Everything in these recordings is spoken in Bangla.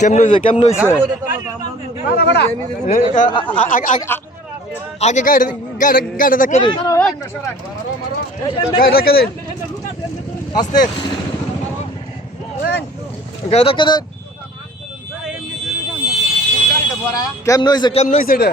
কেমন হয়েছে? কেমন হয়েছে? আগে গাড়ি গাড়ি গাড়ি ধাক্কা দিন। গাড়ি ধাক্কা দিন। আস্তে। গাড়ি ধাক্কা দিন। কেমন হয়েছে? কেমন হয়েছে এটা?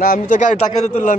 না, আমি তো গাড়ি টাকাতে তুললাম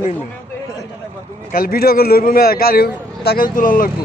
কাল ভিডিও করে লইব গাড়ি টাকাতে তুলান লাগবো।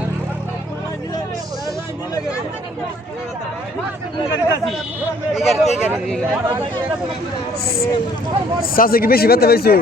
চাষে কি বেশি ব্যথা পাইছো?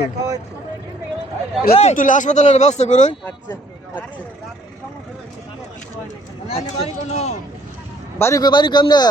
এটা তুই তুলে হাসপাতালের ব্যবস্থা করুন। বাড়ি কই, বাড়ি কম না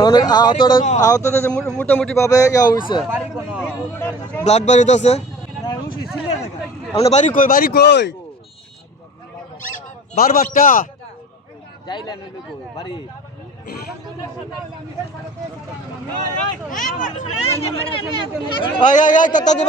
অনেক আহত আহতদের যে মোটামুটি ভাবে ইয়া হয়েছে ব্লাড বাড়িতে আছে? আপনার বাড়ি কই বাড়ি কই? বারবারটা।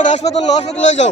হাসপাতাল হাসপাতাল যাও।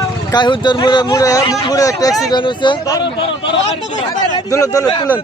তো কাহুদ্দর মুড়ে মুড়ে মুড়ে একটা অ্যাক্সিডেন্ট হয়েছে। তুলুন তুলুন তুলুন।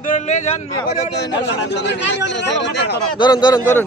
ধরুন ধরুন ধরুন।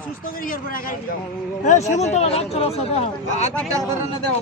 ডাক্তার আছে দেখো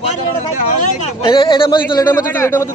এটা মধ্যে তুলে এটার মধ্যে তুলে এটার মধ্যে